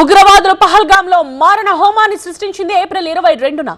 ఉగ్రవాదులు పహల్గాంలో మారణ హోమాన్ని సృష్టించింది ఏప్రిల్ ఇరవై రెండున.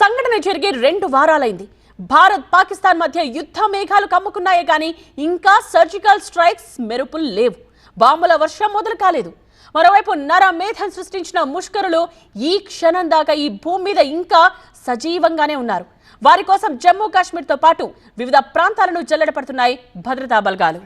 సంఘటన జరిగి రెండు వారాలైంది. భారత్ పాకిస్తాన్ మధ్య యుద్ధ మేఘాలు కమ్ముకున్నాయే కానీ ఇంకా సర్జికల్ స్ట్రైక్స్ మెరుపులు లేవు. బాంబుల వర్షం మొదలు కాలేదు. మరోవైపు నరమేధం సృష్టించిన ముష్కరులు ఈ క్షణం దాకా ఈ భూమి మీద ఇంకా సజీవంగానే ఉన్నారు. వారి కోసం జమ్మూ కాశ్మీర్తో పాటు వివిధ ప్రాంతాలను జల్లెడపడుతున్నాయి భద్రతా బలగాలు.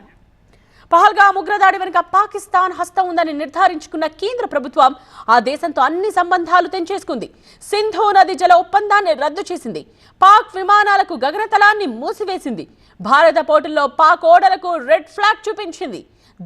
పహల్గామ్ ఉగ్రదాడి వెనుక పాకిస్తాన్ హస్తం ఉందని నిర్ధారించుకున్న కేంద్ర ప్రభుత్వం ఆ దేశంతో అన్ని సంబంధాలు తెంచేసుకుంది. సింధు నది జల ఒప్పందాన్ని రద్దు చేసింది. పాక్ విమానాలకు గగనతలాన్ని మూసివేసింది. భారత పోర్టుల్లో పాక్ ఓడలకు రెడ్ ఫ్లాగ్ చూపించింది.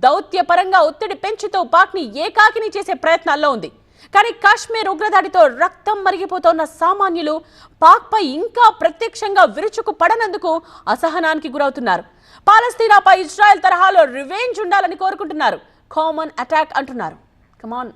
దౌత్యపరంగా ఒత్తిడి పెంచుతూ పాక్ని ఏకాకిని చేసే ప్రయత్నాల్లో ఉంది. కానీ కాశ్మీర్ ఉగ్రదాడితో రక్తం మరిగిపోతున్న సామాన్యులు పాక్పై ఇంకా ప్రత్యక్షంగా విరుచుకు పడనందుకు అసహనానికి గురవుతున్నారు. పాలస్తీనాపై ఇజ్రాయెల్ తరహాలో రివెంజ్ ఉండాలని కోరుకుంటున్నారు. కామన్ అటాక్ అంటున్నారు. కమాన్